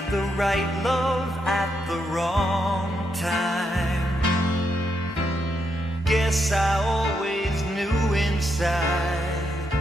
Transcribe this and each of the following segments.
had the right love at the wrong time. Guess I always knew inside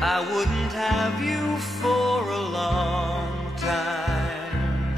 I wouldn't have you for a long time.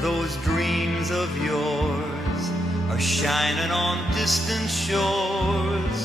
Those dreams of yours are shining on distant shores.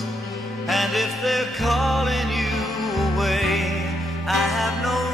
And if they're calling you away, I have no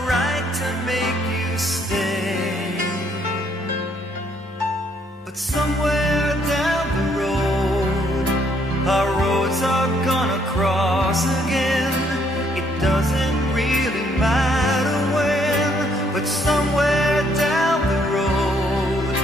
It doesn't really matter when, but somewhere down the road,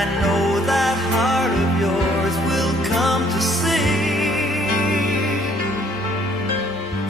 I know that heart of yours will come to see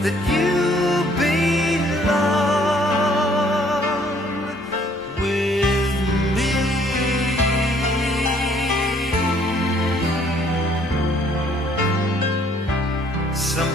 that you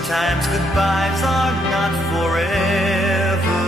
Sometimes goodbyes are not forever.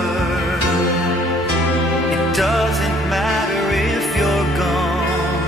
It doesn't matter if you're gone.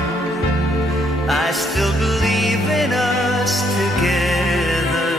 I still believe in us together.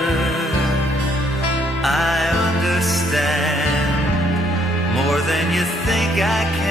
I understand more than you think I can.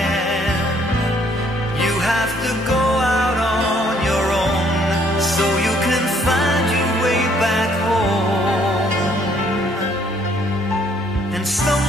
Somewhere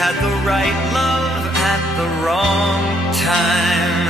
had the right love at the wrong time.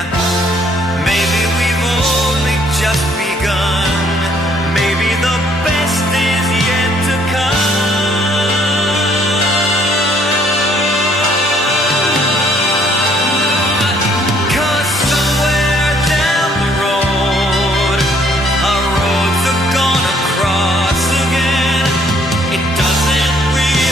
Maybe we've only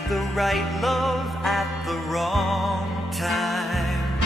had the right love at the wrong time.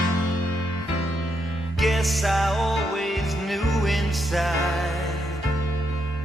Guess I always knew inside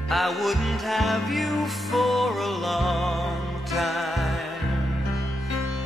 I wouldn't have you for a long time.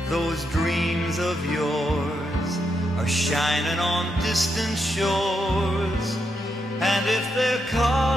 Those dreams of yours are shining on distant shores. And if they're I